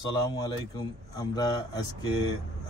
সালামু আলাইকুম। আমরা আজকে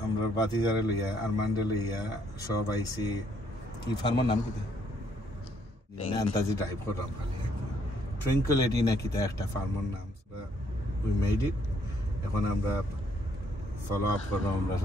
আমরা বাতিজারে লইয়া আরমান্ডে লইয়া সব আইছি। কি ফার্মার নাম কি আন্তাজি ড্রাইভ করলাম খালি ট্রিঙ্কুলেটি না কিতা একটা ফার্মার নাম। উই মেড ইট এখন আমরা ফলো আপ করলাম আমরা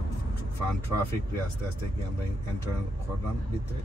ফান ট্রাফিক আস্তে আস্তে কি আমরা এন্টার করলাম ভিতরে।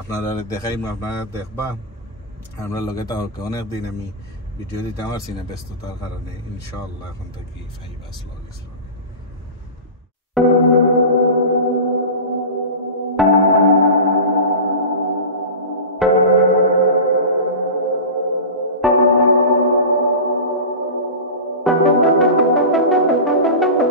আপনারা দেখাই আপনারা দেখবা। আমরা লগে তো অনেকদিন আমি ভিডিও দিতে পারছি না ব্যস্ততার কারণে ইনশাল্লাহ এখন থেকে ফাইভ আসলো ইসলাম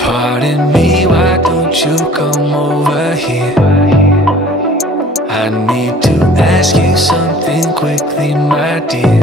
Pardon me, why don't you come over here? I need to ask you something quickly, my dear.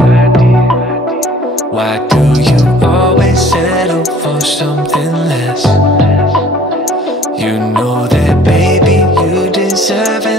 Why do you always settle for something less? You know that, baby, you deserve the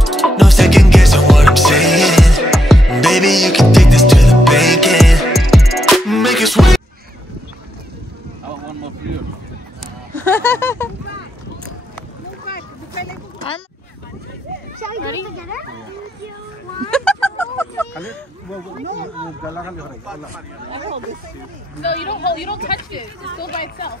No, you don't hold. You don't touch. It goes by itself.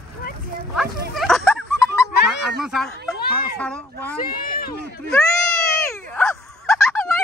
Where's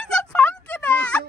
the pumpkin at?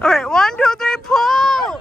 All right, one, two, three, pull.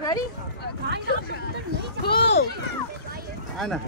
Ready? Pull. Anna.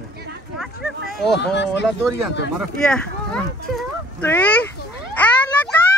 Oh, oh, la Doriante. Yeah. One, two, three, and let go!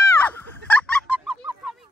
Coming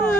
back.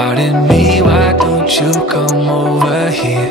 Pardon me, why don't you come over here?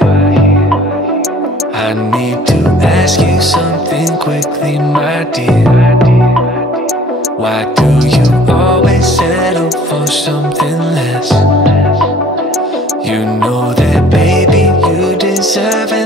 I need to ask you something quickly, my dear. Why do you always settle for something less? You know that, baby, you deserve the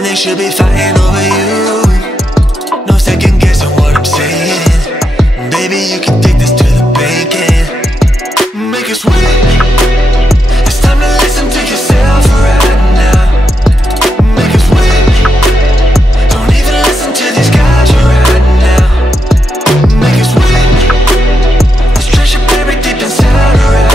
Men they should be fighting over you. No second guessing what I'm saying. Baby, you can take this to the bank and make it sweet.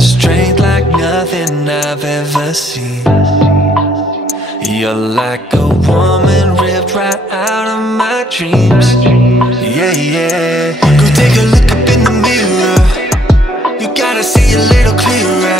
Strength like nothing I've ever seen. You're like a woman ripped right out of my dreams. Yeah, yeah. Go take a look up in the mirror. You gotta see a little clearer.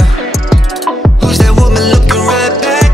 Who's that woman looking right back?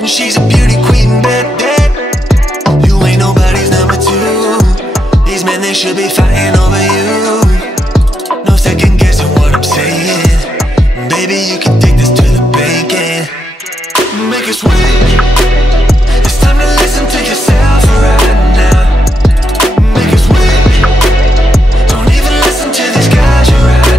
And she's a beauty queen, bet that. You ain't nobody's number two. These men, they should be fighting over you. No second Sweet.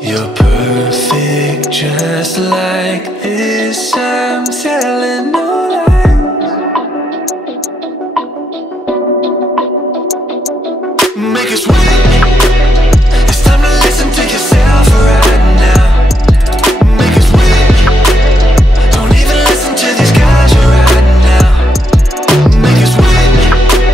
You're perfect just like this. I'm telling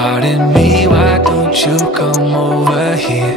Pardon me, why don't you come over here?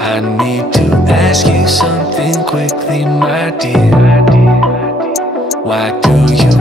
I need to ask you something quickly, my dear. Why do you